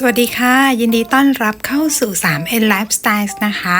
สวัสดีค่ะ ยินดีต้อนรับเข้าสู่ 3N Lifestyles นะคะ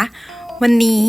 วันนี้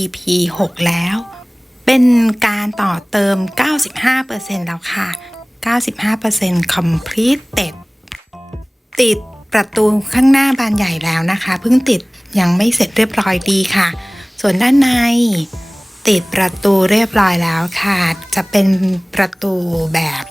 EP 6 แล้ว เป็นการต่อเติม 95%แล้วค่ะ 95% completed ติดประตูข้างหน้าบานใหญ่แล้วนะคะ เพิ่งติดยังไม่เสร็จเรียบร้อยดีค่ะ ส่วนด้านใน ติดประตูเรียบร้อยแล้วค่ะ จะเป็นประตูแบบ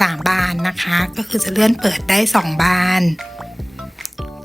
สามบานนะคะ ก็คือจะเลื่อนเปิดได้สองบาน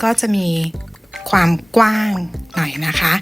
ก็จะมีความกว้างหน่อยนะคะ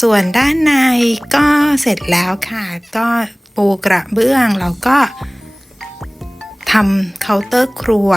ส่วนด้านในก็เสร็จแล้วค่ะ ก็ปูกระเบื้องแล้วก็ทำเคาน์เตอร์ครัว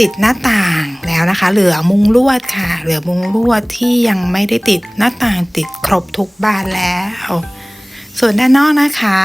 ติดหน้าต่างแล้วนะคะ เหลือมุงลวดค่ะ เหลือมุงลวดที่ยังไม่ได้ติดหน้าต่างติดครบทุกบานแล้ว ส่วนด้านนอกนะคะ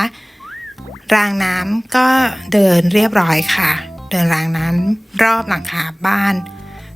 รางน้ำก็เดินเรียบร้อยค่ะ เดินรางน้ำรอบหลังคาบ้าน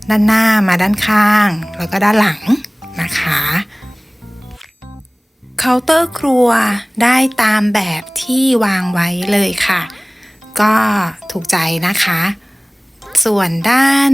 ด้านหน้ามาด้านข้าง แล้วก็ด้านหลังนะคะเคาน์เตอร์ครัวได้ตามแบบที่วางไว้เลยค่ะ ก็ถูกใจนะคะ ส่วนด้าน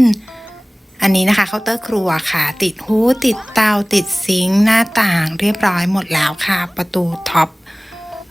อันนี้นะคะเคาน์เตอร์ครัวค่ะ ติดหูติดเตาติดซิงหน้าต่างเรียบร้อยหมดแล้วค่ะ ประตูท็อป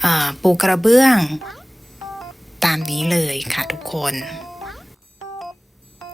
อปูกระเบื้อง ตามนี้เลยค่ะทุกคน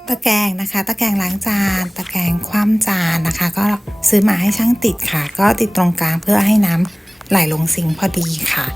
ตะแกรงนะคะ ตะแกรงล้างจาน ตะแกรงคว่ำจานนะคะ ก็ซื้อมาให้ช่างติดค่ะ ก็ติดตรงกลางเพื่อให้น้ำไหลลงซิงพอดีค่ะ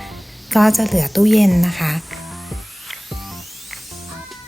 ก็จะเหลือตู้เย็นนะคะ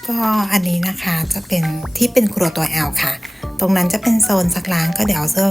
ก็อันนี้นะคะจะเป็นที่เป็นครัวตัว L ค่ะ ตรงนั้นจะเป็นโซนซักล้างก็เดี๋ยวเอาเสื้อ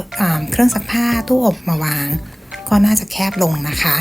เครื่องซักผ้าตู้อบมาวาง ก็น่าจะแคบลงนะคะ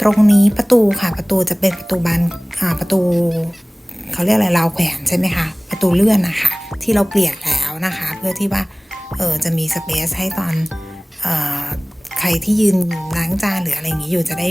ตรงนี้ประตูค่ะประตูจะเป็นประตูบานอ่าประตู เขาเรียกอะไรราวแขวนใช่ไหมคะประตูเลื่อนนะคะที่เราเปลี่ยนแล้วนะคะ เพื่อที่ว่าเออจะมีสเปซให้ตอนเออใครที่ยืนล้างจานหรืออะไรอย่างนี้อยู่จะได้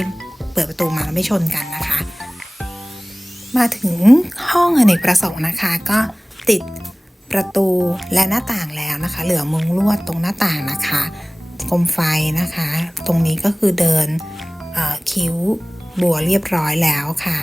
เปิดประตูมาแล้วไม่ชนกันนะคะ มาถึงห้องอเนกประสงค์นะคะ ก็ติดประตูและหน้าต่างแล้วนะคะ เหลือมุงลวดตรงหน้าต่างนะคะโคมไฟนะคะ ตรงนี้ก็คือเดินคิ้วบัวเรียบร้อยแล้วค่ะ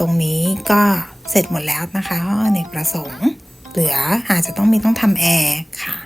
ตรงนี้ก็ เสร็จหมดแล้วนะคะห้องอเนกประสงค์เหลืออาจจะต้องมีต้องทำแอร์ค่ะ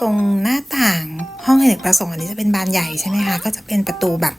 ตรงหน้าต่างห้องอเนกประสงค์อันนี้จะเป็นบานใหญ่ใช่ไหมคะก็จะเป็นประตูแบบ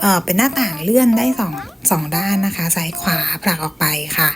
เออเป็นหน้าต่างเลื่อนได้สองสองด้านนะคะซ้ายขวาผลักออกไปค่ะ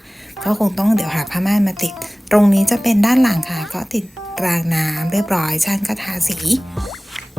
ก็คงต้องเดี๋ยวหาผ้าม่านมาติด ตรงนี้จะเป็นด้านหลังค่ะ ก็ติดรางน้ำเรียบร้อยช่างก็ทาสี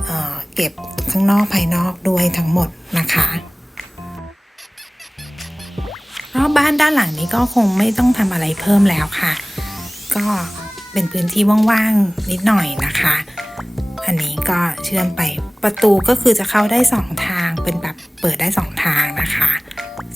เเก็บข้างนอกภายนอกด้วยทั้งหมดนะคะ อบบ้านด้านหลังนี้ก็คงไม่ต้องทำอะไรเพิ่มแล้วค่ะ ก็เป็นพื้นที่ว่างๆนิดหน่อยนะคะ อันนี้ก็เชื่อมไปประตูก็คือจะเข้าได้สองทางเป็นแบบเปิดได้สองทางนะคะ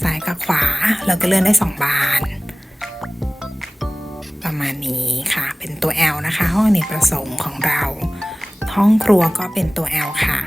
ซ้ายกับขวาแล้วก็เลื่อนได้สองบาน ประมาณนี้ค่ะ เป็นตัว L นะคะ ห้องอเนกประสงค์ของเรา ห้องครัวก็เป็นตัว L ค่ะ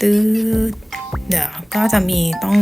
ตืด เดี๋ยวก็จะมีต้อง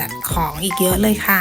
จัดของอีกเยอะเลยค่ะ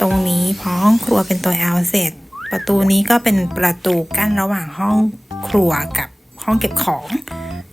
ตรงนี้พอห้องครัวเป็นตัว L เสร็จ ประตูนี้ก็เป็นประตูกั้นระหว่างห้องครัวกับห้องเก็บของ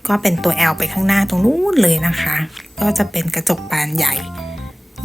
ก็เป็นตัว L ไปข้างหน้าตรงนู้นเลยนะคะ ก็จะเป็นกระจกบานใหญ่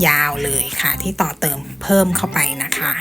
ยาวเลยค่ะ ที่ต่อเติมเพิ่มเข้าไปนะคะ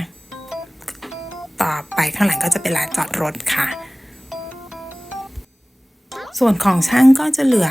ต่อไปข้างหลังก็จะเป็นลานจอดรถค่ะ ส่วนของช่างก็จะเหลือ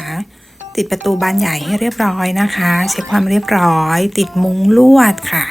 ติดประตูบานใหญ่ให้เรียบร้อยนะคะ เช็คความเรียบร้อย ติดมุ้งลวดค่ะ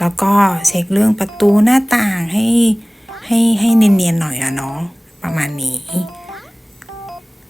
แล้วก็เช็คเรื่องประตูหน้าต่างให้ให้ให้เนียนๆหน่อยอะเนาะประมาณนี้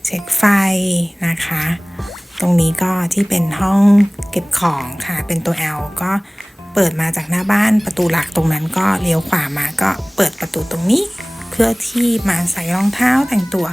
เช็คไฟนะคะ ตรงนี้ก็ที่เป็นห้องเก็บของค่ะ เป็นตัว L ก็เปิดมาจากหน้าบ้านประตูหลักตรงนั้นก็เลี้ยวขวามาก็เปิดประตูตรงนี้ เพื่อที่มาใส่รองเท้าแต่งตัว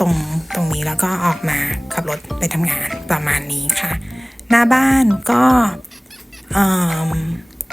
ตรงตรงนี้แล้วก็ออกมาขับรถไปทำงานประมาณนี้ค่ะ หน้าบ้านก็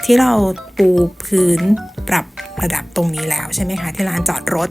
ที่เราปูพื้นปรับระดับตรงนี้แล้วใช่ไหมคะ ที่ลานจอดรถ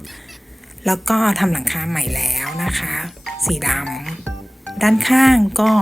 แล้วก็ทำหลังคาใหม่แล้วนะคะ สีดำด้านข้างก็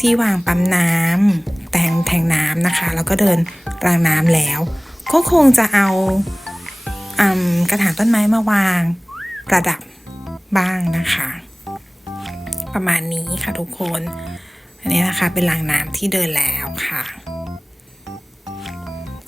ที่วางปั๊มน้ำแทงแทงน้ำนะคะ แล้วก็เดินรางน้ำแล้ว ก็คงจะเอากระถางต้นไม้มาวางประดับ บ้างนะคะ ประมาณนี้ค่ะทุกคน อันนี้นะคะเป็นรางน้ำที่เดินแล้วค่ะ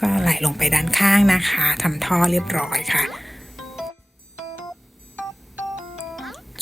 ก็ไหลลงไปด้านข้างนะคะทำท่อเรียบร้อยค่ะ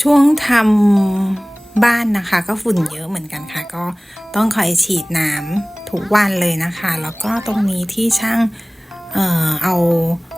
ช่วงทำบ้านนะคะ ก็ฝุ่นเยอะเหมือนกันค่ะ ก็ต้องคอยฉีดน้ำทุกวันเลยนะคะ แล้วก็ตรงนี้ที่ช่างเอ่อเอา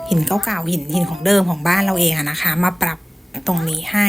หินเก่าๆหินหินของเดิมของบ้านเราเองนะคะ มาปรับ ตรงนี้ให้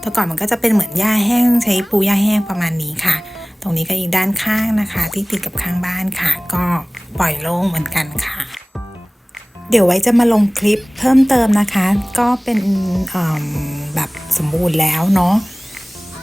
แต่ก่อนมันก็จะเป็นเหมือนหญ้าแห้งใช้ปูหญ้าแห้งประมาณนี้ค่ะ ตรงนี้ก็อีกด้านข้างนะคะ ที่ติดกับข้างบ้านค่ะ ก็ปล่อยโล่งเหมือนกันค่ะ เดี๋ยวไว้จะมาลงคลิปเพิ่มเติมนะคะ ก็เป็นแบบสมบูรณ์แล้วเนาะ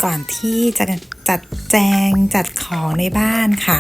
ก่อนที่จะจัดแจงจัดของในบ้านค่ะ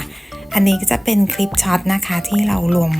อันนี้ก็จะเป็นคลิปช็อตนะคะที่เรารวม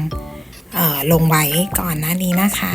ลงไว้ก่อนหน้านี้นะคะ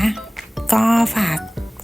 ก็ฝาก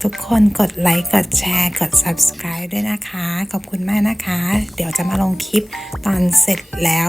ทุกคนกดไลค์ กดแชร์ กด subscribe ด้วยนะคะ ขอบคุณมากนะคะ เดี๋ยวจะมาลงคลิปตอนเสร็จแล้ว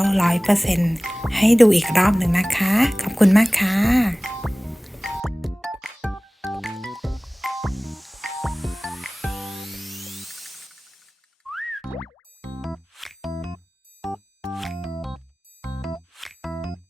100%ให้ดูอีกรอบหนึ่งนะคะ ขอบคุณมากค่ะ